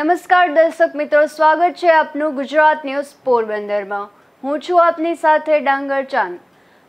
નમસ્કાર દર્શક મિત્રો, સ્વાગત છે આપનું ગુજરાત ન્યૂઝ પોરબંદરમાં. હું છું આપની સાથે ડાંગર ચાંદ.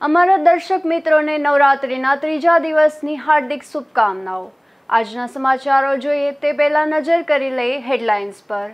અમારા દર્શક મિત્રોને નવરાત્રિના ત્રીજા દિવસની હાર્દિક શુભકામનાઓ. આજના સમાચારો જોઈએ તે પહેલા નજર કરી લઈએ હેડલાઇન્સ પર.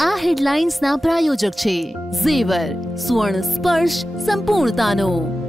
આ હેડલાઇન્સના પ્રાયોજક છે ઝેવર, સુવર્ણ સ્પર્શ સંપૂર્ણતાનો.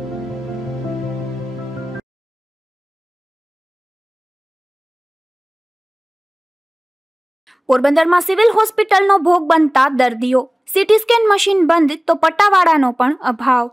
પોરબંદરમાં સિવિલ હોસ્પિટલનો ભોગ બનતા દર્દીઓ. સીટી સ્કેન મશીન બંધ તો પટ્ટાવાળાનો પણ અભાવ.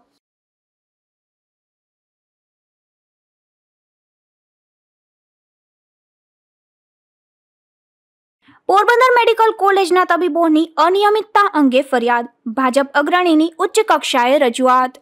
પોરબંદર મેડિકલ કોલેજના તબીબોની અનિયમિતતા અંગે ફરિયાદ. ભાજપ અગ્રણીની ઉચ્ચ કક્ષાએ રજૂઆત.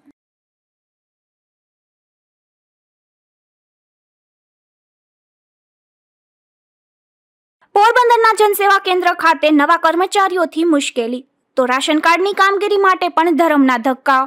પોરબંદરના જનસેવા કેન્દ્ર ખાતે નવા કર્મચારીઓથી મુશ્કેલી. તો રાશન કાર્ડની કામગીરી માટે પણ ધરમના ધક્કા.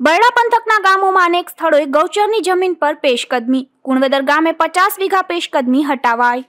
બરડા પંથકના ગામોમાં અનેક સ્થળોએ ગૌચરની જમીન પર પેશકદમી. કુણવેદર ગામે પચાસ વીઘા પેશકદમી હટાવાઈ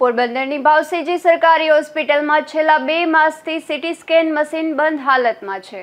પોરબંદરની ભાવસીજી સરકારી હોસ્પિટલમાં છેલ્લા બે માસથી સિટી સ્કેન મશીન બંધ હાલતમાં છે,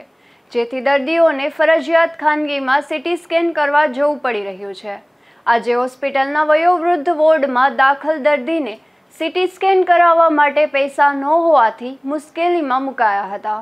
જેથી દર્દીઓને ફરજિયાત ખાનગીમાં સિટી સ્કેન કરવા જવું પડી રહ્યું છે. આજે હોસ્પિટલના વયોવૃદ્ધ વોર્ડમાં દાખલ દર્દીને સિટી સ્કેન કરાવવા માટે પૈસા ન હોવાથી મુશ્કેલીમાં મુકાયા હતા.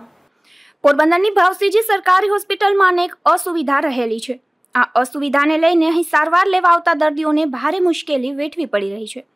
પોરબંદરની ભાવસીજી સરકારી હોસ્પિટલમાં અનેક અસુવિધા રહેલી છે. આ અસુવિધાને લઈને અહીં સારવાર લેવા આવતા દર્દીઓને ભારે મુશ્કેલી વેઠવી પડી રહી છે.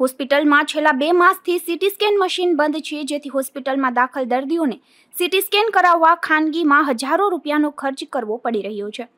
હોસ્પિટલમાં છેલ્લા બે માસથી સીટી સ્કેન મશીન બંધ છે જેથી હોસ્પિટલમાં દાખલ દર્દીઓને સીટી સ્કેન કરાવવા ખાનગીમાં હજારો રૂપિયાનો ખર્ચ કરવો પડી રહ્યો છે.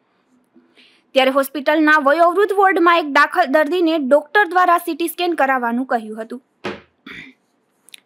ત્યારે હોસ્પિટલના વયોવૃદ્ધ વોર્ડમાં એક દાખલ દર્દીને ડોક્ટર દ્વારા સીટી સ્કેન કરાવવાનું કહ્યું હતું.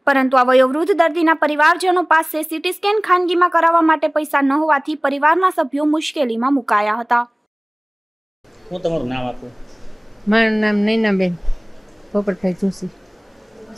પરંતુ આ વયોવૃદ્ધ દર્દીના પરિવારજનો પાસે સીટી સ્કેન ખાનગીમાં કરાવવા માટે પૈસા ન હોવાથી પરિવારના સભ્યો મુશ્કેલીમાં મુકાયા હતા. હું તમારું નામ આપું? મારું નામ નૈનાબેન. પોપટભાઈ જોશી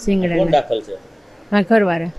સિંગડા દાખલ છે? હા ઘરવાળા.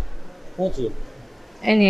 થયું એને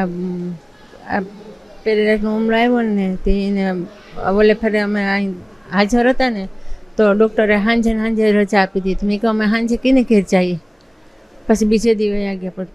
આ પેરેલાસનો હુમલો આવ્યો ને તે એને ઓલે ફરે અમે અહીં હાજર હતા ને તો ડૉક્ટરે સાંજે સાંજે રજા આપી દીધી. મેં કહ્યું અમે સાંજે કીને ઘેર જઈએ? પછી બીજે દિવસે ગયા પણ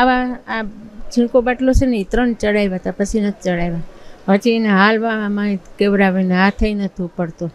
આવા આ ઝીણકો બાટલો છે ને એ ત્રણ ચડાવ્યા હતા પછી નથી ચડાવ્યા. પછી એને હાલવામાં કેવડાવીને હાથે નથી ઉપડતો.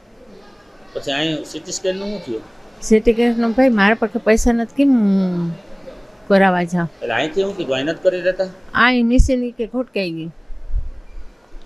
પછી અહીં સિટી સ્કેનનું શું થયું? સિટી સ્કેનનું ભાઈ મારા પાસે પૈસા નથી કેમ કરાવવા જાઉં. એટલે અહીંથી હું કીધું અહીં નથી કરી રહેતા? અહીં મિશન કે ખોટકાઈ ગઈ.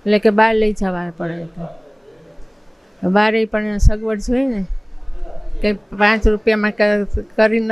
એટલે કે બહાર લઈ જવા પડે તો. બારે પણ સગવડ જોઈએ ને. કે પાંચ રૂપિયામાં કરી ન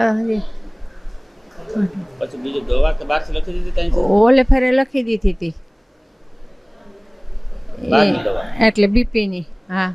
પછી બીજું દવા કે બહારથી લખી દીધી ત્યાંથી ઓલે ફેરે લખી દીધી હતી એટલે બીપીની હા.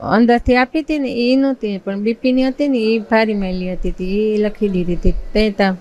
અંદરથી આપી હતી ને એ નહોતી, પણ બીપીની હતી ને એ ભારી મેલી હતી એ લખી દીધી હતી. તે ત્યાં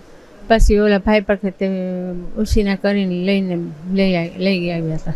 પછી ઓલા ભાઈ પાસે તે ઉછીના કરીને લઈને લઈ લઈ આવ્યા હતા.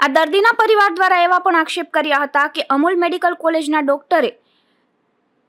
આ દર્દીના પરિવાર દ્વારા એવા પણ આક્ષેપ કર્યા હતા કે અમૂલ મેડિકલ કોલેજના ડોક્ટરે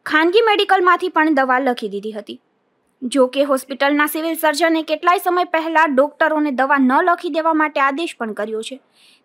ખાનગી મેડિકલમાંથી પણ દવા લખી દીધી હતી. જો કે હોસ્પિટલના સિવિલ સર્જને કેટલાય સમય પહેલા ડોક્ટરોને દવા ન લખી દેવા માટે આદેશ પણ કર્યો છે.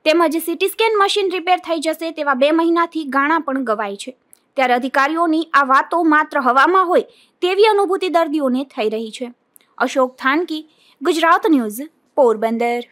તેમજ સીટી સ્કેન મશીન રિપેર થઈ જશે તેવા બે મહિનાથી ગાણા પણ ગવાય છે. ત્યારે અધિકારીઓની આ વાતો માત્ર હવામાં હોય તેવી અનુભૂતિ દર્દીઓને થઈ રહી છે. અશોક થાનકી, ગુજરાત ન્યૂઝ, પોરબંદર.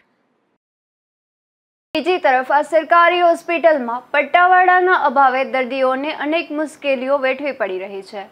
બીજી તરફ આ સરકારી હોસ્પિટલમાં પટ્ટાવાળાના અભાવે દર્દીઓને અનેક મુશ્કેલીઓ વેઠવી પડી રહી છે.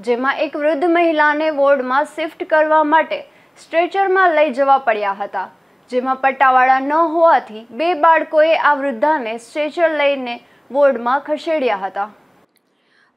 જેમાં એક વૃદ્ધ મહિલાને વોર્ડમાં શિફ્ટ કરવા માટે સ્ટ્રેચરમાં લઈ જવા પડ્યા હતા. જેમાં પટ્ટાવાળા ન હોવાથી બે બાળકોએ આ વૃદ્ધાને સ્ટ્રેચર લઈને વોર્ડમાં ખસેડ્યા હતા.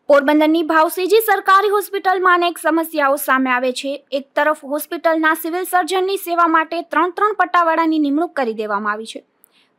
પોરબંદરની ભાવસીજી સરકારી હોસ્પિટલમાં અનેક સમસ્યાઓ સામે આવે છે. એક તરફ હોસ્પિટલના સિવિલ સર્જનની સેવા માટે ત્રણ ત્રણ પટ્ટાવાળાની નિમણૂક કરી દેવામાં આવી છે.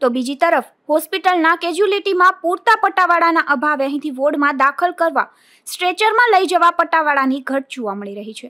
તો બીજી તરફ, હોસ્પિટલના કેજ્યુલિટીમાં પૂરતા પટ્ટાવાળાના અભાવે અહીંથી વોર્ડમાં દાખલ કરવા, સ્ટ્રેચરમાં લઈ જવા પટ્ટાવાળાની ઘટ જોવા મળી રહી છે.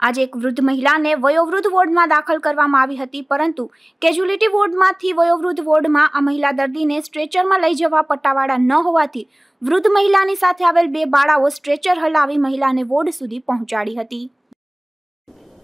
આજે એક વૃદ્ધ મહિલાને વયોવૃદ્ધ વોર્ડમાં દાખલ કરવામાં આવી હતી, પરંતુ કેજ્યુલિટી વોર્ડમાંથી વયોવૃદ્ધ વોર્ડમાં આ મહિલા દર્દીને સ્ટ્રેચરમાં લઈ જવા પટ્ટાવાળા ન હોવાથી વૃદ્ધ મહિલાની સાથે આવેલ બે બાળાઓ સ્ટ્રેચર હલાવી મહિલાને વોર્ડ સુધી પહોંચાડી હતી.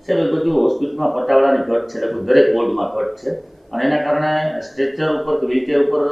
સાહેબ બધું હોસ્પિટલમાં પટાવાળાની ઘટ છે દરેક વોર્ડમાં ઘટ છે. અને એના કારણે સ્ટ્રેચર ઉપર વ્હીલચેર ઉપર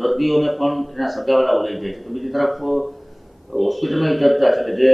દર્દીઓને પણ એના સગાવાલાઓ લઈ જાય છે. તો બીજી તરફ હોસ્પિટલમાં ચર્ચા છે કે જે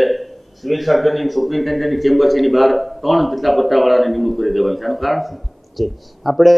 સિવિલ સર્જનની સુપ્રિન્ટેન્ડન્ટની ચેમ્બર છે એની બહાર ત્રણ જેટલા પટ્ટાવાળાની નિમણૂક કરી દેવાની છે. આનું કારણ શું? જી. આપણે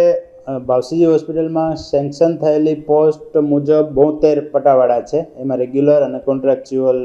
ભાવસીજી હોસ્પિટલમાં સેન્કશન થયેલી પોસ્ટ મુજબ બોતેર પટાવાળા છે. એમાં રેગ્યુલર અને કોન્ટ્રાક્ચ્યુઅલ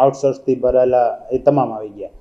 આઉટસોર્સથી ભરાયેલા એ તમામ આવી ગયા.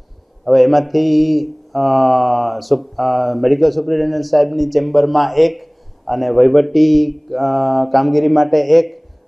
હવે એમાંથી મેડિકલ સુપ્રિન્ટેન્ડન્ટ સાહેબની ચેમ્બરમાં એક અને વહીવટી કામગીરી માટે એક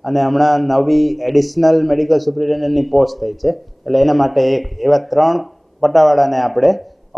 અને હમણાં નવી એડિશનલ મેડિકલ સુપ્રિન્ટેન્ડન્ટની પોસ્ટ થઈ છે. એટલે એના માટે એક. એવા ત્રણ પટાવાળાને આપણે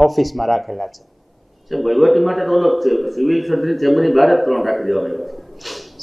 ઓફિસમાં રાખેલા છે. વહીવટી માટે તો અલગ છે. સિવિલ સર્જનની ચેમ્બરની બહાર જ ત્રણ રાખી દેવામાં આવ્યા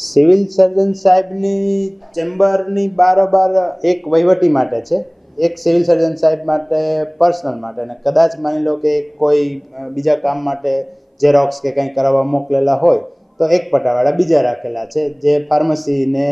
સિવિલ સર્જન સાહેબની ચેમ્બરની બારોબાર એક વહીવટી માટે છે. એક સિવિલ સર્જન સાહેબ માટે પર્સનલ માટે અને કદાચ માની લો કે કોઈ બીજા કામ માટે ઝેરોક્સ કે કંઈ કરાવવા મોકલેલા હોય, તો એક પટાવાળા બીજા રાખેલા છે, જે ફાર્મસી ને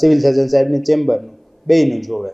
સિવિલ સર્જન સાહેબની ચેમ્બરનું, બેયનું જોવે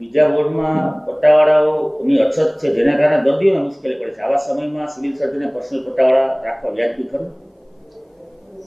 બીજા વોર્ડમાં પટ્ટાવાળાઓની અછત છે, જેના કારણે દર્દીઓને મુશ્કેલી પડે છે. આવા સમયમાં સિવિલ સર્જને પર્સનલ પટ્ટાવાળા રાખવા વ્યાજબી ખરું?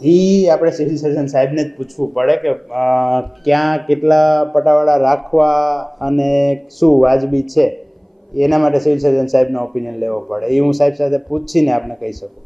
એ આપણે સિવિલ સર્જન સાહેબને જ પૂછવું પડે કે ક્યાં કેટલા પટાવાળા રાખવા અને શું વાજબી છે? એના માટે સિવિલ સર્જન સાહેબનો ઓપિનિયન લેવો પડે. એ હું સાહેબ સાથે પૂછીને આપને કહી શકું.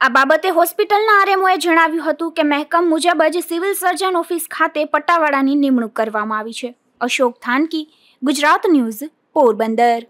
આ બાબતે હોસ્પિટલના આરએમઓએ જણાવ્યું હતું કે મહેકમ મુજબ જ સિવિલ સર્જન ઓફિસ ખાતે પટ્ટાવાળાની નિમણૂક કરવામાં આવી છે. અશોક થાનકી, ગુજરાત ન્યૂઝ, પોરબંદર.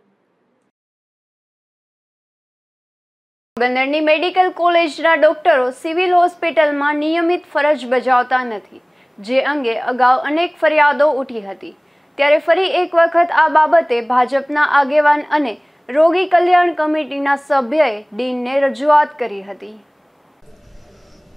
પોરબંદરની મેડિકલ કોલેજના ડોક્ટરો સિવિલ હોસ્પિટલમાં નિયમિત ફરજ બજાવતા નથી, જે અંગે અગાઉ અનેક ફરિયાદો ઉઠી હતી. ત્યારે ફરી એક વખત આ બાબતે ભાજપના આગેવાન અને રોગી કલ્યાણ કમિટીના સભ્યએ ડીનને રજૂઆત કરી હતી.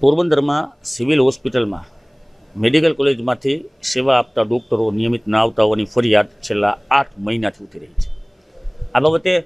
પોરબંદરમાં સિવિલ હોસ્પિટલમાં મેડિકલ કોલેજમાંથી સેવા આપતા ડોક્ટરો નિયમિત ના આવતા હોવાની ફરિયાદ છેલ્લા આઠ મહિનાથી ઉઠી રહી છે. આ બાબતે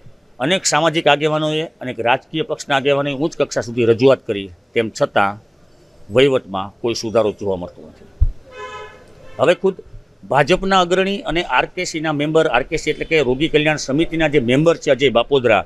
અનેક સામાજિક આગેવાનોએ અનેક રાજકીય પક્ષના આગેવાનોએ ઉચ્ચ કક્ષા સુધી રજૂઆત કરી. તેમ છતાં વહીવટમાં કોઈ સુધારો જોવા મળતો નથી. હવે ખુદ ભાજપના અગ્રણી અને આરકેસીના મેમ્બર, આરકેસી એટલે કે રોગી કલ્યાણ સમિતિના જે મેમ્બર છે અજય બાપોદરા,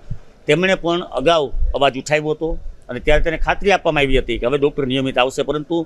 તેમણે પણ અગાઉ અવાજ ઉઠાવ્યો હતો અને ત્યારે તેને ખાતરી આપવામાં આવી હતી કે હવે ડૉક્ટર નિયમિત આવશે, પરંતુ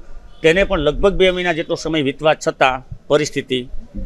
તેને પણ લગભગ બે મહિના જેટલો સમય વીતવા છતાં પરિસ્થિતિ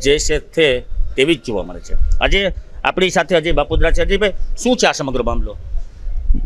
જે છે તે તેવી જ જોવા મળે છે. આજે આપણી સાથે અજય બાપુદરા છે. અજયભાઈ, શું છે આ સમગ્ર મામલો?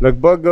લગભગ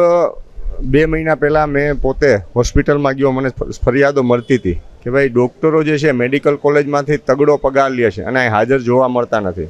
બે મહિના પહેલાં મેં પોતે હોસ્પિટલમાં ગયો. મને ફરિયાદો મળતી હતી કે ભાઈ, ડૉક્ટરો જે છે, મેડિકલ કોલેજમાંથી તગડો પગાર લે છે અને હાજર જોવા મળતા નથી.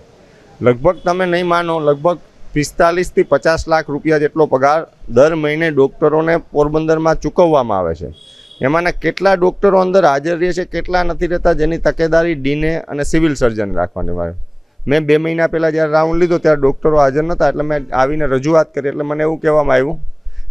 લગભગ તમે નહીં માનો, લગભગ પિસ્તાલીસથી પચાસ લાખ રૂપિયા જેટલો પગાર દર મહિને ડૉક્ટરોને પોરબંદરમાં ચૂકવવામાં આવે છે. એમાંના કેટલા ડૉક્ટરો અંદર હાજર રહે છે, કેટલા નથી રહેતા, જેની તકેદારી ડીને અને સિવિલ સર્જન રાખવાની હોય. મેં બે મહિના પહેલાં જ્યારે રાઉન્ડ લીધો ત્યારે ડૉક્ટરો હાજર નહોતા એટલે મેં આવીને રજૂઆત કરી એટલે મને એવું કહેવામાં આવ્યું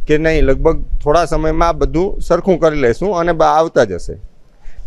કે નહીં, લગભગ થોડા સમયમાં આ બધું સરખું કરી લઈશું અને બા આવતા જશે.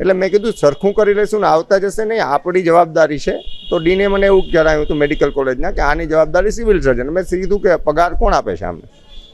એટલે મેં કીધું સરખું કરી લઈશું ને આવતા જશે નહીં, આપણી જવાબદારી છે. તો ડીને મને એવું જણાવ્યું હતું મેડિકલ કોલેજના કે આની જવાબદારી સિવિલ સર્જન મેં કીધું કે પગાર કોણ આપે છે આમને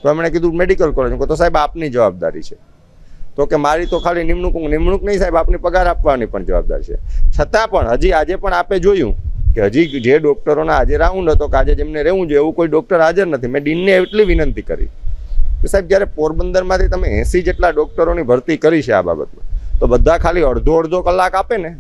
તો એમણે કીધું મેડિકલ કોલેજ તો સાહેબ, આપની જવાબદારી છે. તો કે મારી તો ખાલી નિમણૂક નિમણૂક નહીં સાહેબ, આપની પગાર આપવાની પણ જવાબદારી છે. છતાં પણ હજી આજે પણ આપે જોયું. કે હજી જે ડૉક્ટરોના આજે રાઉન્ડ હતો કે આજે જેમને રહેવું જોઈએ, એવું કોઈ ડૉક્ટર હાજર નથી. મેં ડીનને એટલી વિનંતી કરી કે સાહેબ, જ્યારે પોરબંદરમાંથી તમે એંસી જેટલા ડૉક્ટરોની ભરતી કરી છે આ બાબતમાં, તો બધા ખાલી અડધો અડધો કલાક આપે ને.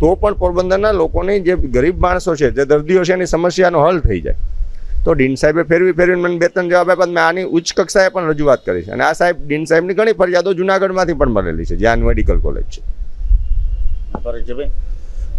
તો પણ પોરબંદરના લોકોની જે ગરીબ માણસો છે, જે દર્દીઓ છે, એની સમસ્યાનો હલ થઈ જાય. તો ડીન સાહેબે ફેરવી ફેરવીને મને બે ત્રણ જવાબ આપ્યા, મેં આની ઉચ્ચ કક્ષાએ પણ રજૂઆત કરી છે. અને આ સાહેબ, ડીન સાહેબની ઘણી ફરિયાદો જુનાગઢમાંથી પણ મળેલી છે જ્યાં મેડિકલ કોલેજ છે.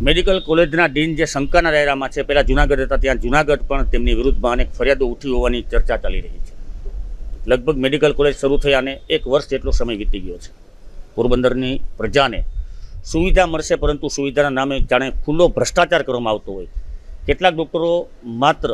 મેડિકલ કોલેજના ડીન જે શંકાના દાયરામાં છે, પહેલાં જુનાગઢ હતા, ત્યાં જુનાગઢ પણ તેમની વિરુદ્ધમાં અનેક ફરિયાદો ઉઠી હોવાની ચર્ચા ચાલી રહી છે. લગભગ મેડિકલ કોલેજ શરૂ થયાને એક વર્ષ જેટલો સમય વીતી ગયો છે. પોરબંદરની પ્રજાને સુવિધા મળશે, પરંતુ સુવિધાના નામે જાણે ખુલ્લો ભ્રષ્ટાચાર કરવામાં આવતો હોય. કેટલાક ડૉક્ટરો માત્ર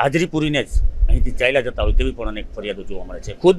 હાજરી પૂરીને જ અહીંથી ચાલ્યા જતા હોય તેવી પણ અનેક ફરિયાદો જોવા મળે છે. ખુદ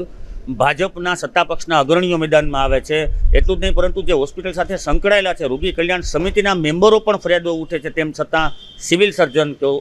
ભાજપના સત્તા પક્ષના અગ્રણીઓ મેદાનમાં આવે છે. એટલું જ નહીં, પરંતુ જે હોસ્પિટલ સાથે સંકળાયેલા છે, રોગી કલ્યાણ સમિતિના મેમ્બરો પણ ફરિયાદો ઉઠે છે, તેમ છતાં સિવિલ સર્જન કે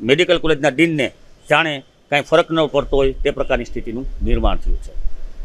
મેડિકલ કોલેજના ડીનને જાણે કાંઈ ફરક ન પડતો હોય તે પ્રકારની સ્થિતિનું નિર્માણ થયું છે.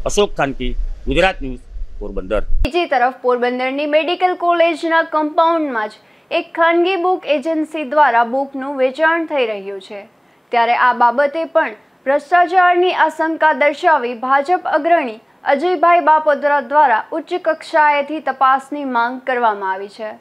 અશોક થાનકી, ગુજરાત ન્યૂઝ, પોરબંદર. બીજી તરફ પોરબંદરની મેડિકલ કોલેજના કમ્પાઉન્ડમાં જ એક ખાનગી બુક એજન્સી દ્વારા બુકનું વેચાણ થઈ રહ્યું છે. ત્યારે આ બાબતે પણ ભ્રષ્ટાચારની આશંકા દર્શાવી ભાજપ અગ્રણી અજયભાઈ બાપોદરા દ્વારા ઉચ્ચ કક્ષાએથી તપાસની માંગ કરવામાં આવી છે.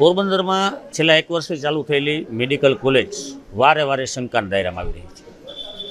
પોરબંદરમાં છેલ્લા એક વર્ષથી ચાલુ થયેલી મેડિકલ કોલેજ વારે વારે શંકાના દાયરામાં આવી રહી છે.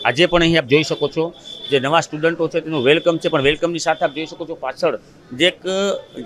આજે પણ અહીં આપ જોઈ શકો છો જે નવા સ્ટુડન્ટો છે તેનું વેલકમ છે, પણ વેલકમની સાથે આપ જોઈ શકો છો પાછળ જે એક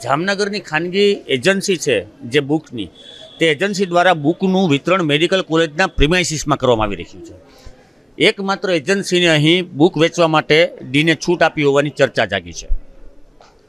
જામનગરની ખાનગી એજન્સી છે જે બુકની, તે એજન્સી દ્વારા બુકનું વિતરણ મેડિકલ કોલેજના પ્રિમાઇસીસમાં કરવામાં આવી રહ્યું છે. એકમાત્ર એજન્સીને અહીં બુક વેચવા માટે ડીને છૂટ આપી હોવાની ચર્ચા જાગી છે.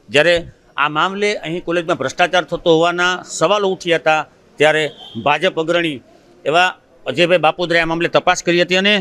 જ્યારે આ મામલે અહીં કોલેજમાં ભ્રષ્ટાચાર થતો હોવાના સવાલો ઉઠ્યા હતા, ત્યારે ભાજપ અગ્રણી એવા અજયભાઈ બાપોદરે આ મામલે તપાસ કરી હતી અને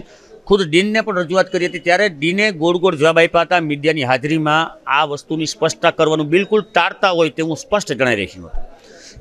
ખુદ ડીનને પણ રજૂઆત કરી હતી. ત્યારે ડીને ગોળ ગોળ જવાબ આપ્યા હતા, મીડિયાની હાજરીમાં આ વસ્તુની સ્પષ્ટતા કરવાનું બિલકુલ ટાળતા હોય તેવું સ્પષ્ટ જણાઈ રહ્યું હતું.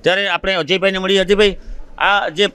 ત્યારે આપણે અજયભાઈને મળીએ. અજયભાઈ, આ જે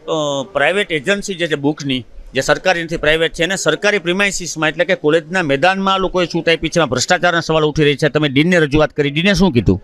પ્રાઇવેટ એજન્સી જે છે બુકની જે સરકારી નથી પ્રાઇવેટ છે અને સરકારી પ્રિમાઇસીસમાં એટલે કે કોલેજના મેદાનમાં લોકોએ છૂટ આપી છે ભ્રષ્ટાચારના સવાલ ઉઠી રહી છે. તમે ડીનને રજૂઆત કરી. ડીને શું કીધું?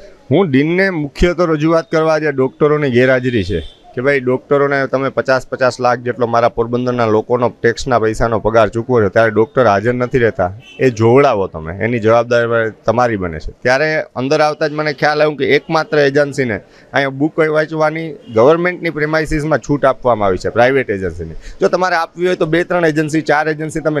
હું ડીનને મુખ્ય તો રજૂઆત કરવા જે ડૉક્ટરોની ગેરહાજરી છે. કે ભાઈ, ડૉક્ટરોને તમે પચાસ પચાસ લાખ જેટલો મારા પોરબંદરના લોકોનો ટેક્સના પૈસાનો પગાર ચૂકવો છો, ત્યારે ડૉક્ટર હાજર નથી રહેતા. એ જોવડાવો તમે. એની જવાબદારી તમારી બને છે. ત્યારે અંદર આવતા જ મને ખ્યાલ આવ્યું કે એકમાત્ર એજન્સીને અહીંયા બુક વાંચવાની ગવર્મેન્ટની પ્રેમાઇસીસમાં છૂટ આપવામાં આવી છે, પ્રાઇવેટ એજન્સીની. જો તમારે આપવી હોય તો બે ત્રણ એજન્સી, ચાર એજન્સી તમે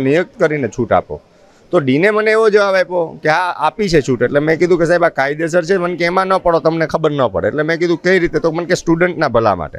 નિયુક્ત કરીને છૂટ આપો. તો ડીને મને એવો જવાબ આપ્યો કે હા, આપી છે છૂટ. એટલે મેં કીધું કે સાહેબ, આ કાયદેસર છે, મને કે એમાં ન પડો, તમને ખબર ન પડે. એટલે મેં કીધું, કઈ રીતે? તો મને કે સ્ટુડન્ટના ભલા માટે.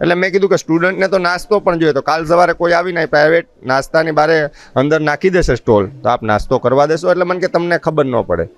એટલે મેં કીધું કે સ્ટુડન્ટને તો નાસ્તો પણ જોઈએ. તો કાલ સવારે કોઈ આવી નહીં પ્રાઇવેટ નાસ્તાની બારે અંદર નાખી દેશે સ્ટોલ. તો આપ નાસ્તો કરવા દેશો. એટલે મને કે તમને ખબર ન પડે.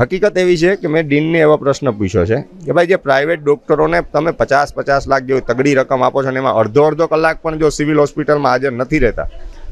હકીકત એવી છે કે મેં ડીનને એવો પ્રશ્ન પૂછ્યો છે કે ભાઈ, જે પ્રાઇવેટ ડૉક્ટરોને તમે પચાસ પચાસ લાખ જેવી તગડી રકમ આપો છો ને એમાં અડધો અડધો કલાક પણ જો સિવિલ હોસ્પિટલમાં હાજર નથી રહેતા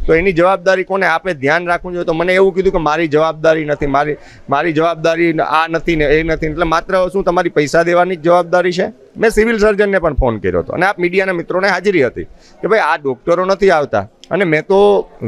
તો એની જવાબદારી કોને? આપે ધ્યાન રાખવું જોઈએ. તો મને એવું કીધું કે મારી જવાબદારી નથી. મારી મારી જવાબદારી આ નથી ને એ નથી. એટલે માત્ર શું તમારી પૈસા દેવાની જ જવાબદારી છે? મેં સિવિલ સર્જનને પણ ફોન કર્યો હતો. અને આપ મીડિયાના મિત્રોને હાજરી હતી કે ભાઈ, આ ડૉક્ટરો નથી આવતા. અને મેં તો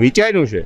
વિચાર્યું છે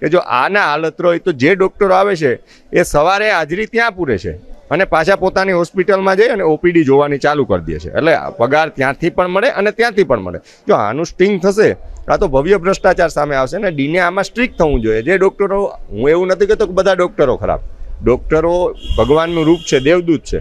કે જો આના હાલત હોય તો જે ડૉક્ટરો આવે છે, એ સવારે હાજરી ત્યાં પૂરે છે અને પાછા પોતાની હોસ્પિટલમાં જઈ અને ઓપીડી જોવાની ચાલુ કરી દે છે. એટલે પગાર ત્યાંથી પણ મળે અને ત્યાંથી પણ મળે. જો આનું સ્ટિંગ થશે આ તો ભવ્ય ભ્રષ્ટાચાર સામે આવશે ને ડીને આમાં સ્ટ્રિક્ટ થવું જોઈએ. જે ડૉક્ટરો હું એવું નથી કહેતો કે બધા ડૉક્ટરો ખરાબ. ડૉક્ટરો ભગવાનનું રૂપ છે, દેવદૂત છે.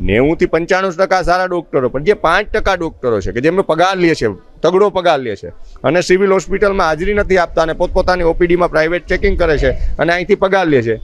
નેવુંથી પંચાણું ટકા સારા ડૉક્ટરો પણ જે પાંચ ટકા ડૉક્ટરો છે, કે જેમનો પગાર લે છે, તગડો પગાર લે છે, અને સિવિલ હોસ્પિટલમાં હાજરી નથી આપતા અને પોતપોતાની ઓપીડીમાં પ્રાઇવેટ ચેકિંગ કરે છે અને અહીંથી પગાર લે છે.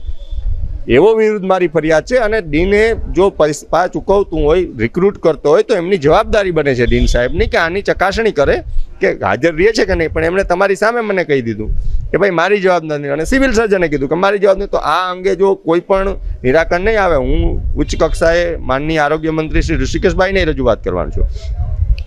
એવો વિરુદ્ધ મારી ફરિયાદ છે અને ડીને જો પૈસા ચૂકવતું હોય રિક્રુટ કરતો હોય, તો એમની જવાબદારી બને છે ડીન સાહેબની કે આની ચકાસણી કરે કે હાજર રહે છે કે નહીં? પણ એમણે તમારી સામે મને કહી દીધું કે ભાઈ, મારી જવાબ નથી અને સિવિલ સર્જને કીધું કે મારી જવાબદારી તો આ અંગે જો કોઈ પણ નિરાકરણ નહીં આવે, હું ઉચ્ચ કક્ષાએ માનનીય આરોગ્ય મંત્રી શ્રી ઋષિકેશભાઈને રજૂઆત કરવાનું છું.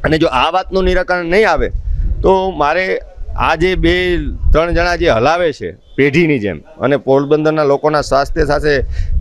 અને જો આ વાતનું નિરાકરણ નહીં આવે, તો મારે આ જે બે, ત્રણ જણા જે હલાવે છે, પેઢીની જેમ, અને પોરબંદરના લોકોના સ્વાસ્થ્ય સાથે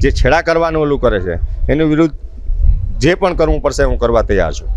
જે છેડા કરવાનું ઓલું કરે છે, એનું વિરુદ્ધ જે પણ કરવું પડશે, હું કરવા તૈયાર છું.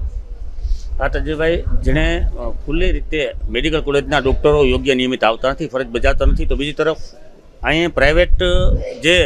આ તજયભાઈ જેણે ખુલ્લી રીતે મેડિકલ કોલેજના ડૉક્ટરો યોગ્ય નિયમિત આવતા નથી, ફરજ બજાવતા નથી, તો બીજી તરફ અહીં પ્રાઇવેટ, જે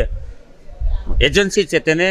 એજન્સી છે તેને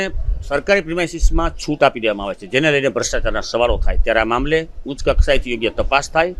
સરકારી પ્રિમાઇસીસમાં છૂટ આપી દેવામાં આવે છે, જેને લઈને ભ્રષ્ટાચારના સવાલો થાય. ત્યારે આ મામલે ઉચ્ચ કક્ષાએથી યોગ્ય તપાસ થાય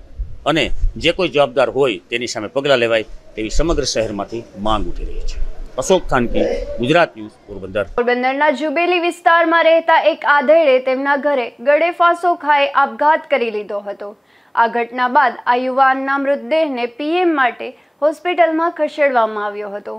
અને જે કોઈ જવાબદાર હોય તેની સામે પગલાં લેવાય તેવી સમગ્ર શહેરમાંથી માંગ ઉઠી રહી છે. અશોક થાનકી ગુજરાત ન્યૂઝ પોરબંદર. પોરબંદરના જુબેલી વિસ્તારમાં રહેતા એક આધેડે તેમના ઘરે ગળે ફાંસો ખાઈ આપઘાત કરી લીધો હતો. આ ઘટના બાદ આ યુવાનના મૃતદેહને પીએમ માટે હોસ્પિટલમાં ખસેડવામાં આવ્યો હતો.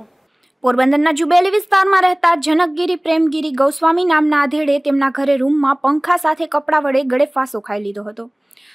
પોરબંદરના જુબેલી વિસ્તારમાં રહેતા જનકગીરી પ્રેમગીરી ગૌસ્વામી નામના આધેડે તેમના ઘરે રૂમમાં પંખા સાથે કપડા વડે ગળે ફાંસો ખાઈ લીધો હતો.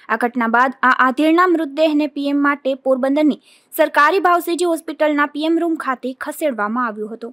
આ ઘટના બાદ આ આધેડના મૃતદેહને પીએમ માટે પોરબંદરની સરકારી ભાવસેજી હોસ્પિટલના પીએમ રૂમ ખાતે ખસેડવામાં આવ્યો હતો.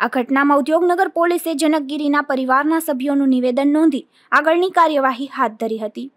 આ ઘટનામાં ઉદ્યોગનગર પોલીસે જનકગીરીના પરિવારના સભ્યોનું નિવેદન નોંધી આગળની કાર્યવાહી હાથ ધરી હતી.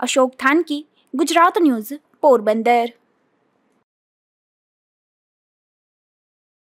અશોક થાનકી, ગુજરાત ન્યૂઝ, પોરબંદર.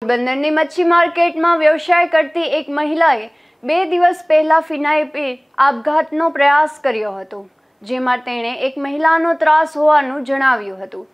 પોરબંદરની મચ્છી માર્કેટમાં વ્યવસાય કરતી એક મહિલાએ બે દિવસ પહેલા ફિનાઇપે આપઘાતનો પ્રયાસ કર્યો હતો. જેમાં તેણે એક મહિલાનો ત્રાસ હોવાનું જણાવ્યું હતું.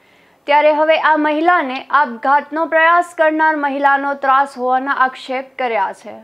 ત્યારે હવે આ મહિલાને આપઘાતનો પ્રયાસ કરનાર મહિલાનો ત્રાસ હોવાના આક્ષેપ કર્યા છે.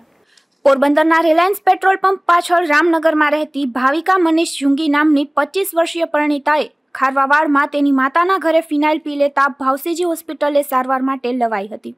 પોરબંદરના રિલાયન્સ પેટ્રોલ પંપ પાછળ રામનગરમાં રહેતી ભાવિકા મનીષ જુંગી નામની પચીસ વર્ષીય પરિણીતાએ ખારવાવાડમાં તેની માતાના ઘરે ફિનાઇલ પી લેતા ભાવસીજી હોસ્પિટલે સારવાર માટે લવાઈ હતી.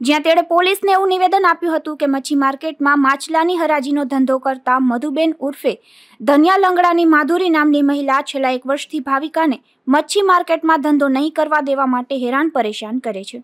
જ્યાં તેણે પોલીસને એવું નિવેદન આપ્યું હતું કે મચ્છી માર્કેટમાં માછલાની હરાજીનો ધંધો કરતા મધુબેન ઉર્ફે ધન્યા લંગડાની માધુરી નામની મહિલા છેલ્લા એક વર્ષથી ભાવિકાને મચ્છી માર્કેટમાં ધંધો નહીં કરવા દેવા માટે હેરાન પરેશાન કરે છે.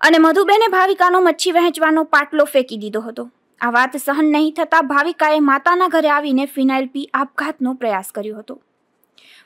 અને મધુબેને ભાવિકાનો મચ્છી વહેંચવાનો પાટલો ફેંકી દીધો હતો. આ વાત સહન નહીં થતાં ભાવિકાએ માતાના ઘરે આવીને ફિનાઇલ પી આપઘાતનો પ્રયાસ કર્યો હતો.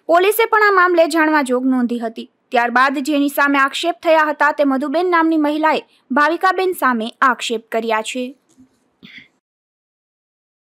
પોલીસે પણ આ મામલે જાણવા જોગ નોંધી હતી. ત્યારબાદ જેની સામે આક્ષેપ થયા હતા તે મધુબેન નામની મહિલાએ ભાવિકાબેન સામે આક્ષેપ કર્યા છે.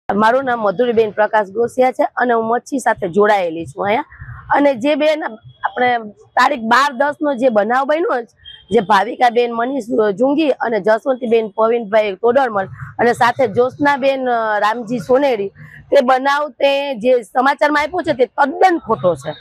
મારું નામ મધુરીબેન પ્રકાશ ગોસિયા છે અને હું મચ્છી સાથે જોડાયેલી છું અહીંયા. અને જે બેન આપણે તારીખ બાર દસ નો જે બનાવ બન્યો જે ભાવિકાબેન મનીષ જુંગી અને જસવંતીબેન પવિનભાઈ તોડરમલ અને સાથે જ્યોત્સનાબેન બેન રામજી સોનેરી, તે બનાવ તે જે સમાચારમાં આપ્યો છે તે તદ્દન ખોટો છે.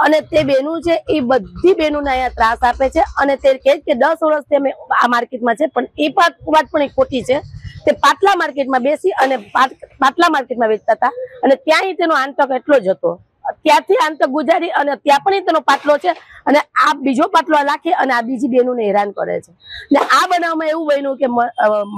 અને તે બેનું છે, એ બધી બેનોને અહીંયા ત્રાસ આપે છે અને તે કહે કે દસ વર્ષથી અમે આ માર્કેટમાં છે, પણ એ વાત પણ ખોટી છે. તે પાટલા માર્કેટમાં બેસી અને પાટ- પાટલા માર્કેટમાં વેચતા હતા અને ત્યાંય તેનો આંતક એટલો જ હતો. ત્યાંથી આંતક ગુજારી અને ત્યાં પણ તેનો પાટલો છે અને આ બીજો પાટલો રાખી અને આ બીજી બેનોને હેરાન કરે છે. ને આ બનાવમાં એવું બન્યું કે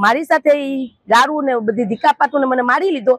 મારી સાથે એ ગારું ને બધી ધીકા પાટુને મને મારી લીધો.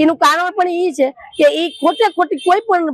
એનું કારણ પણ એ છે કે એ ખોટે ખોટી કોઈ પણ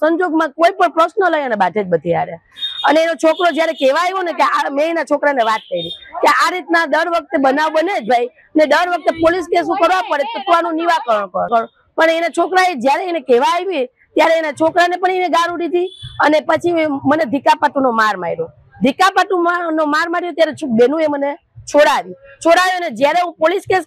સંજોગમાં કોઈ પણ પ્રશ્ન લઈ અને બાજે જ બધી હારે. અને એનો છોકરો જયારે કહેવા આવ્યો ને કે મેં એના છોકરાને વાત કરી કે આ રીતના દર વખતે બનાવ બને જ ભાઈ ને દર વખતે પોલીસ કેસ કરવા પડે, તો તું નિવાકરણ કર. પણ એના છોકરાએ જયારે એને કહેવા આવી ત્યારે એના છોકરાને પણ એને ગારું દીધી અને પછી મને ધીકાપાટુનો માર માર્યો. ધીકાપાટુ નો માર માર્યો ત્યારે બેનું એ મને છોડાવી. છોડાવ્યો અને જ્યારે હું પોલીસ કેસ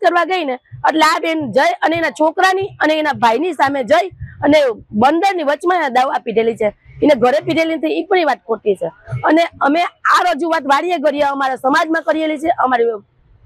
કરવા ગઈ ને, એટલે આ બેન જઈ અને એના છોકરાની અને એના ભાઈની સામે જઈ અને બંદરની વચમાં દાવા પીધેલી છે. એને ઘરે પીધેલી નથી એ પણ વાત ખોટી છે. અને અમે આ રજૂઆત વાડીએ કરીએ અમારા સમાજમાં કરેલી છે, અમારી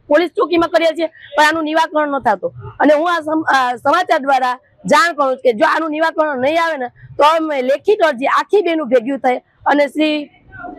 પોલીસ ચોકીમાં કરીએ છીએ પણ આનું નિવાકરણ ન થતું. અને હું આ સમાચાર દ્વારા જાણ કરું કે જો આનું નિવાકરણ નહીં આવે ને, તો અમે લેખિત અરજી આખી બેનું ભેગ્યું થાય. અને શ્રી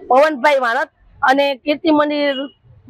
પવનભાઈ વાણત અને કીર્તિ મંદિર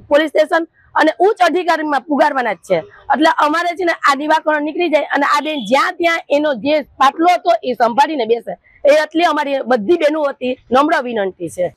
પોલીસ સ્ટેશન અને ઉચ્ચ અધિકારીમાં પુગારવાના જ છે. એટલે અમારે છે ને આ નિવાકરણ નીકળી જાય અને આ બેન જ્યાં ત્યાં એનો જે પાટલો હતો એ સંભાળીને બેસે. એ એટલી અમારી બધી બહેનો હતી નમ્ર વિનંતી છે.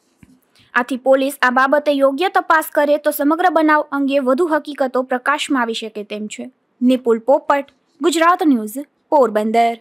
આથી પોલીસ આ બાબતે યોગ્ય તપાસ કરે તો સમગ્ર બનાવ અંગે વધુ હકીકતો પ્રકાશમાં આવી શકે તેમ છે. નિપુલ પોપટ, ગુજરાત ન્યૂઝ. પોરબંદર.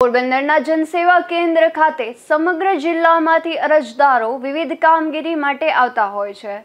પોરબંદરના જનસેવા કેન્દ્ર ખાતે સમગ્ર જિલ્લામાંથી અરજદારો વિવિધ કામગીરી માટે આવતા હોય છે.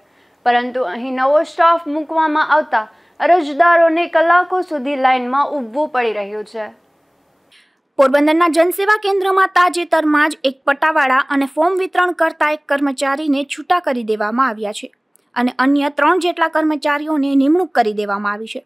પરંતુ અહીં નવો સ્ટાફ મૂકવામાં આવતા અરજદારોને કલાકો સુધી લાઇનમાં ઊભવું પડી રહ્યું છે. પોરબંદરના જનસેવા કેન્દ્રમાં તાજેતરમાં જ એક પટ્ટાવાળા અને ફોર્મ વિતરણ કરતા એક કર્મચારીને છૂટા કરી દેવામાં આવ્યા છે. અને અન્ય ત્રણ જેટલા કર્મચારીઓને નિમણૂક કરી દેવામાં આવી છે.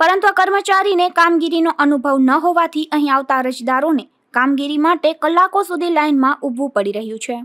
પરંતુ આ કર્મચારીને કામગીરીનો અનુભવ ન હોવાથી અહીં આવતા અરજદારોને કામગીરી માટે કલાકો સુધી લાઇનમાં ઊભવું પડી રહ્યું છે.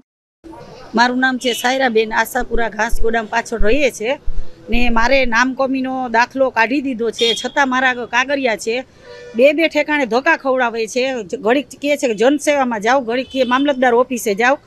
મારું નામ છે સાયરાબેન આશાપુરા ઘાસ ગોડામ પાછળ રહીએ છે ને મારે નામ કોમીનો દાખલો કાઢી દીધો છે. છતાં મારા કાગરિયા છે. બે બે ઠેકાણે ધોકા ખવડાવે છે. ઘડીક કહે છે કે જનસેવામાં જાઓ, ઘડીક કહે મામલતદાર ઓફિસે જાઓ.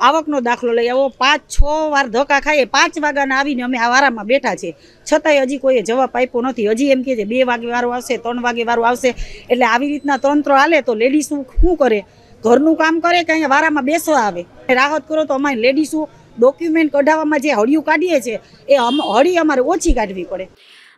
આવકનો દાખલો લઈ આવો. પાંચ, છ વાર ધોકા ખાઈએ. પાંચ વાગ્યાના આવીને અમે આ વારામાં બેઠા છે છતાંય હજી કોઈએ જવાબ આપ્યો નથી. હજી એમ કહે છે, બે વાગે વારો આવશે, ત્રણ વાગે વારો આવશે. એટલે આવી રીતના તંત્ર હાલે તો લેડીઝ શું કરે? ઘરનું કામ કરે કે અહીંયા વારામાં બેસવા આવે? રાહત કરો તો અમારી લેડીઝો ડોક્યુમેન્ટ કઢાવવામાં જે હળિયું કાઢીએ છીએ, એ હળી અમારે ઓછી કાઢવી પડે.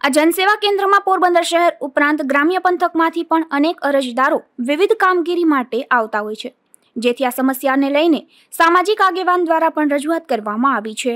આ જનસેવા કેન્દ્રમાં પોરબંદર શહેર ઉપરાંત ગ્રામ્ય પંથકમાંથી પણ અનેક અરજદારો વિવિધ કામગીરી માટે આવતા હોય છે. જેથી આ સમસ્યાને લઈને સામાજિક આગેવાન દ્વારા પણ રજૂઆત કરવામાં આવી છે.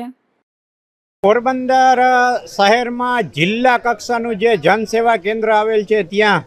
પોરબંદર શહેરમાં જિલ્લા કક્ષાનું જે જનસેવા કેન્દ્ર આવેલ છે, ત્યાં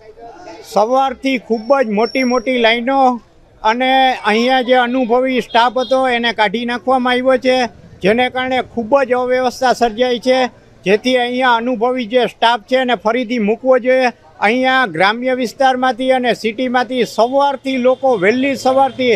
સવારથી ખૂબ જ મોટી મોટી લાઈનો અને અહીંયા જે અનુભવી સ્ટાફ હતો એને કાઢી નાખવામાં આવ્યો છે, જેને કારણે ખૂબ જ અવ્યવસ્થા સર્જાઈ છે. જેથી અહીંયા અનુભવી જે સ્ટાફ છે એને ફરીથી મૂકવો જોઈએ. અહીંયા ગ્રામ્ય વિસ્તારમાંથી અને સિટીમાંથી સવારથી લોકો વહેલી સવારથી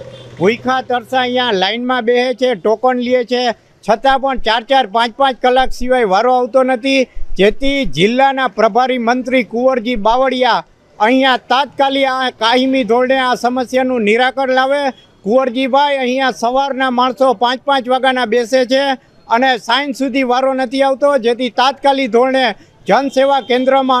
ભૂખા તરસા અહીંયા લાઇનમાં બેસે છે, ટોકન લે છે. છતાં પણ ચાર ચાર, પાંચ પાંચ કલાક સિવાય વારો આવતો નથી. જેથી જિલ્લાના પ્રભારી મંત્રી કુંવરજી બાવળિયા અહીંયા તાત્કાલિક આ કાયમી ધોરણે આ સમસ્યાનું નિરાકરણ લાવે. કુંવરજીભાઈ અહીંયા સવારના માણસો પાંચ પાંચ વાગ્યાના બેસે છે અને સાંજ સુધી વારો નથી આવતો. જેથી તાત્કાલિક ધોરણે જનસેવા કેન્દ્રમાં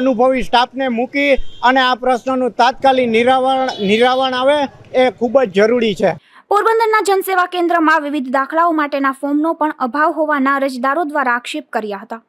અનુભવી સ્ટાફને મૂકી અને આ પ્રશ્નનું તાત્કાલિક નિરાવરણ નિરાવરણ આવે એ ખૂબ જ જરૂરી છે. પોરબંદરના જનસેવા કેન્દ્રમાં વિવિધ દાખલાઓ માટેના ફોર્મનો પણ અભાવ હોવાના અરજદારો દ્વારા આક્ષેપ કર્યા હતા.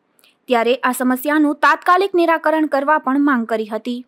ત્યારે આ સમસ્યાનું તાત્કાલિક નિરાકરણ કરવા પણ માંગ કરી હતી.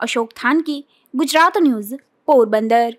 અશોક થાનકી ગુજરાત ન્યૂઝ પોરબંદર.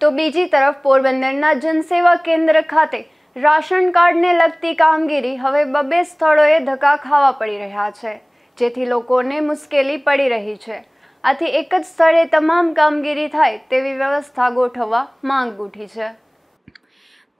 તો બીજી તરફ પોરબંદરના જનસેવા કેન્દ્ર ખાતે રાશન કાર્ડને લગતી કામગીરી હવે બબે સ્થળોએ ધક્કા ખાવા પડી રહ્યા છે, જેથી લોકોને મુશ્કેલી પડી રહી છે. આથી એક જ સ્થળે તમામ કામગીરી થાય તેવી વ્યવસ્થા ગોઠવવા માંગ ઉઠી છે.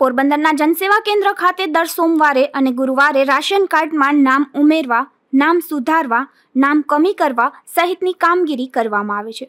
પોરબંદરના જનસેવા કેન્દ્ર ખાતે દર સોમવારે અને ગુરુવારે રાશન કાર્ડમાં નામ ઉમેરવા, નામ સુધારવા, નામ કમી કરવા સહિતની કામગીરી કરવામાં આવે છે.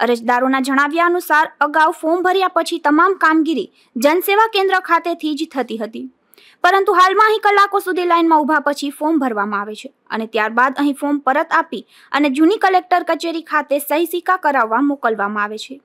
અરજદારોના જણાવ્યા અનુસાર અગાઉ ફોર્મ ભર્યા પછી તમામ કામગીરી જનસેવા કેન્દ્ર ખાતેથી જ થતી હતી. પરંતુ હાલમાં અહીં કલાકો સુધી લાઇનમાં ઊભા પછી ફોર્મ ભરવામાં આવે છે અને ત્યારબાદ અહીં ફોર્મ પરત આપી અને જૂની કલેક્ટર કચેરી ખાતે સહી સિક્કા કરાવવા મોકલવામાં આવે છે.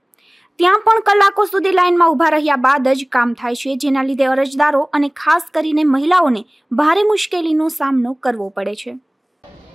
ત્યાં પણ કલાકો સુધી લાઇનમાં ઊભા રહ્યા બાદ જ કામ થાય છે, જેના લીધે અરજદારો અને ખાસ કરીને મહિલાઓને ભારે મુશ્કેલીનો સામનો કરવો પડે છે.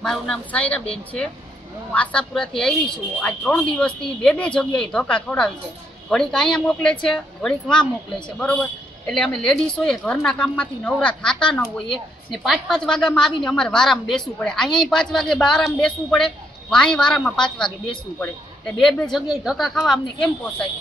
મારું નામ સાયરાબેન છે. હું આશાપુરાથી આવી છું. આ ત્રણ દિવસથી બે બે જગ્યાએ ધોકા ખવડાવી છે. ઘડીક અહીંયા મોકલે છે, ઘડીક વાં મોકલે છે, બરોબર? એટલે અમે લેડીઝોએ ઘરના કામમાંથી નવરા થતા ન હોઈએ ને પાંચ પાંચ વાગ્યામાં આવીને અમારે વારામાં બેસવું પડે. અહીંયા પાંચ વાગે બારામ બેસવું પડે, વાંય વારામાં પાંચ વાગે બેસવું પડે. એટલે બે બે જગ્યાએ ધક્કા ખાવા અમને કેમ પોસાય?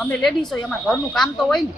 અમે લેડીઝોએ અમારે ઘરનું કામ તો હોય ને.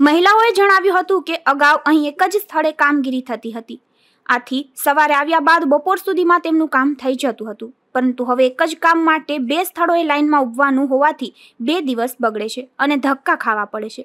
મહિલાઓએ જણાવ્યું હતું કે અગાઉ અહીં એક જ સ્થળે કામગીરી થતી હતી. આથી સવારે આવ્યા બાદ બપોર સુધીમાં તેમનું કામ થઈ જતું હતું. પરંતુ હવે એક જ કામ માટે બે સ્થળોએ લાઇનમાં ઉભવાનું હોવાથી બે દિવસ બગડે છે અને ધક્કા ખાવા પડે છે.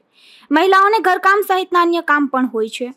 મહિલાઓને ઘરકામ સહિતના અન્ય કામ પણ હોય છે.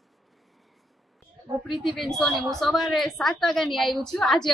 હું પ્રીતિબેન સોની હું સવારે સાત વાગ્યાની આવ્યું છું. આજે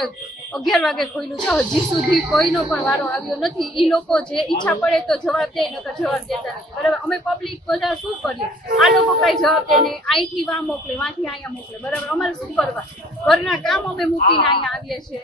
અગિયાર વાગે ખોલ્યું છે. હજી સુધી કોઈનો પણ વારો આવ્યો નથી. એ લોકો જે ઈચ્છા પડે તો જવાબ દે, નકર જવાબ દેતા નથી. બરાબર? અમે પબ્લિક બધા શું કરીએ? આ લોકો કઈ જવાબ દે નહીં. અહીંથી વા મોકલે, વાંથી અહીંયા મોકલે. બરાબર? અમારે શું કરવા? ઘરના કામ અમે મૂકીને અહીંયા આવીએ છીએ.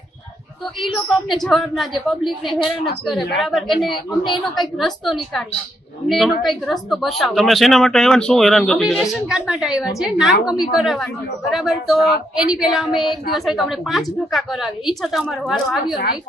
તો એ લોકો અમને જવાબ ના દે. પબ્લિક ને હેરાન જ કરે બરાબર? એને અમને એનો કંઈક રસ્તો નીકાળ્યો અમને એનો કંઈક રસ્તો બતાવો. તમે શેના માટે આવ્યા શું હેરાન અમે રેશન કાર્ડ માટે આવ્યા છે નામ કમી કરાવવાનું બરાબર? તો એની પહેલા અમે એક દિવસ તો અમને પાંચ ધક્કા કરાવી. ઈ છતાં અમારો વારો આવ્યો નહીં.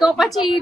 તો પછી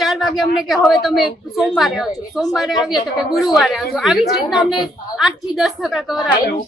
ચાર વાગે અમને કે હવે તમે સોમવારે આવજો. સોમવારે આવીએ તો કે ગુરુવારે આવજો. આવી જ રીતના અમને આઠથી દસ ધક્કા કરાવ્યું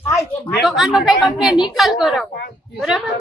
તો આનો કંઈક અમને નિકાલ કરાવો. બરાબર?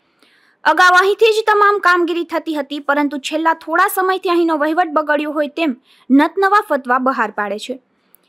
અગાઉ અહીંથી જ તમામ કામગીરી થતી હતી, પરંતુ છેલ્લા થોડા સમયથી અહીંનો વહીવટ બગડ્યો હોય તેમ નતનવા ફતવા બહાર પાડે છે,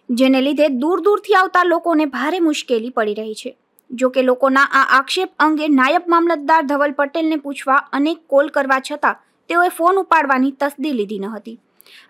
જેને લીધે દૂર દૂરથી આવતા લોકોને ભારે મુશ્કેલી પડી રહી છે. જો કે લોકોના આ આક્ષેપ અંગે નાયબ મામલતદાર ધવલ પટેલને પૂછવા અનેક કોલ કરવા છતાં તેઓએ ફોન ઉપાડવાની તસદી લીધી ન હતી.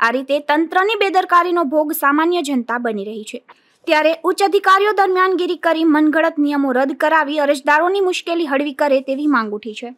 આ રીતે તંત્રની બેદરકારીનો ભોગ સામાન્ય જનતા બની રહી છે. ત્યારે ઉચ્ચ અધિકારીઓ દરમિયાનગીરી કરી મનગળત નિયમો રદ કરાવી અરજદારોની મુશ્કેલી હળવી કરે તેવી માંગ ઉઠી છે.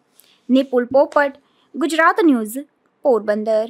નિપુલ પોપટ, ગુજરાત ન્યૂઝ, પોરબંદર.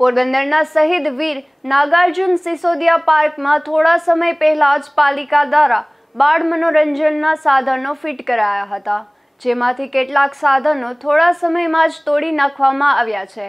પોરબંદરના શહીદ વીર નાગાર્જુન સિસોદિયા પાર્કમાં થોડા સમય પહેલા જ પાલિકા દ્વારા બાળ મનોરંજનના સાધનો ફિટ કરાયા હતા, જેમાંથી કેટલાક સાધનો થોડા સમયમાં જ તોડી નાખવામાં આવ્યા છે.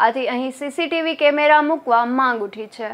આથી અહીં સીસીટીવી કેમેરા મૂકવા માંગ ઉઠી છે.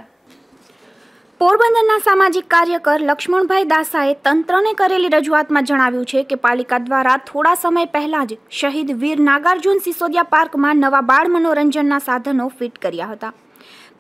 પોરબંદરના સામાજિક કાર્યકર લક્ષ્મણભાઈ દાસાએ તંત્રને કરેલી રજૂઆતમાં જણાવ્યું છે કે પાલિકા દ્વારા થોડા સમય પહેલા જ શહીદ વીર નાગાર્જુન સિસોદિયા પાર્કમાં નવા બાળ મનોરંજનના સાધનો ફિટ કર્યા હતા.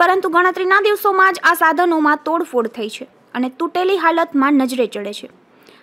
પરંતુ ગણતરીના દિવસોમાં જ આ સાધનોમાં તોડફોડ થઈ છે અને તૂટેલી હાલતમાં નજરે ચડે છે.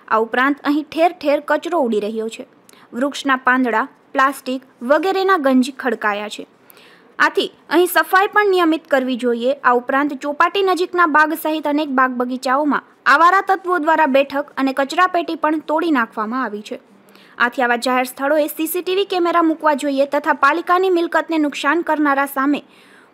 આ ઉપરાંત અહીં ઠેર ઠેર કચરો ઉડી રહ્યો છે. વૃક્ષના પાંદડા, પ્લાસ્ટિક વગેરેના ગંજ ખડકાયા છે. આથી અહીં સફાઈ પણ નિયમિત કરવી જોઈએ. આ ઉપરાંત ચોપાટી નજીકના બાગ સહિત અનેક બાગ બગીચાઓમાં આવારા તત્વો દ્વારા બેઠક અને કચરાપેટી પણ તોડી નાખવામાં આવી છે. આથી આવા જાહેર સ્થળોએ સીસીટીવી કેમેરા મૂકવા જોઈએ તથા પાલિકાની મિલકતને નુકસાન કરનારા સામે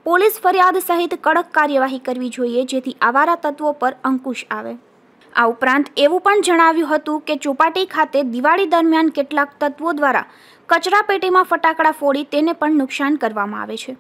પોલીસ ફરિયાદ સહિત કડક કાર્યવાહી કરવી જોઈએ જેથી આવારા તત્વો પર અંકુશ આવે. આ ઉપરાંત એવું પણ જણાવ્યું હતું કે ચોપાટી ખાતે દિવાળી દરમિયાન કેટલાક તત્વો દ્વારા કચરાપેટીમાં ફટાકડા ફોડી તેને પણ નુકસાન કરવામાં આવે છે.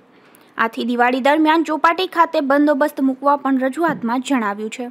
આથી દિવાળી દરમિયાન ચોપાટી ખાતે બંદોબસ્ત મૂકવા પણ રજૂઆતમાં જણાવ્યું છે.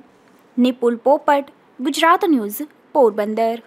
નિપુલ પોપટ, ગુજરાત ન્યૂઝ, પોરબંદર.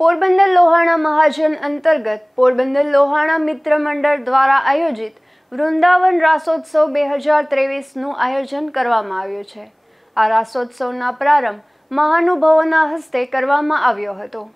પોરબંદર લોહાણા મહાજન અંતર્ગત પોરબંદર લોહાણા મિત્ર મંડળ દ્વારા આયોજિત વૃંદાવન રાસોત્સવ બે હજાર ત્રેવીસનું આયોજન કરવામાં આવ્યું છે. આ રાસોત્સવના પ્રારંભ મહાનુભાવોના હસ્તે કરવામાં આવ્યો હતો.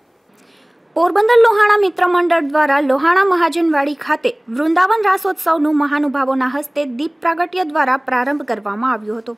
પોરબંદર લોહાણા મિત્ર મંડળ દ્વારા લોહાણા મહાજનવાડી ખાતે વૃંદાવન રાસોત્સવનું મહાનુભાવોના હસ્તે દીપ પ્રાગટ્ય દ્વારા પ્રારંભ કરવામાં આવ્યો હતો,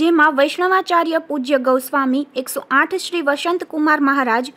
જેમાં વૈષ્ણવાચાર્ય પૂજ્ય ગૌસ્વામી, એકસો આઠ શ્રી વસંત કુમાર મહારાજ,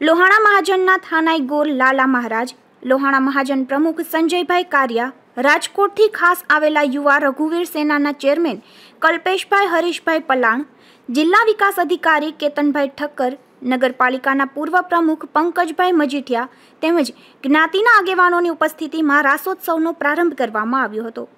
લોહાણા મહાજનના થાનાઈ ગોર લાલા મહારાજ, લોહાણા મહાજન પ્રમુખ સંજયભાઈ કારિયા, રાજકોટથી ખાસ આવેલા યુવા રઘુવીર સેનાના ચેરમેન કલ્પેશભાઈ હરીશભાઈ પલાણ, જિલ્લા વિકાસ અધિકારી કેતનભાઈ ઠક્કર નગરપાલિકાના પૂર્વ પ્રમુખ પંકજભાઈ મજીઠિયા તેમજ જ્ઞાતિના આગેવાનોની ઉપસ્થિતિમાં રાસોત્સવનો પ્રારંભ કરવામાં આવ્યો હતો.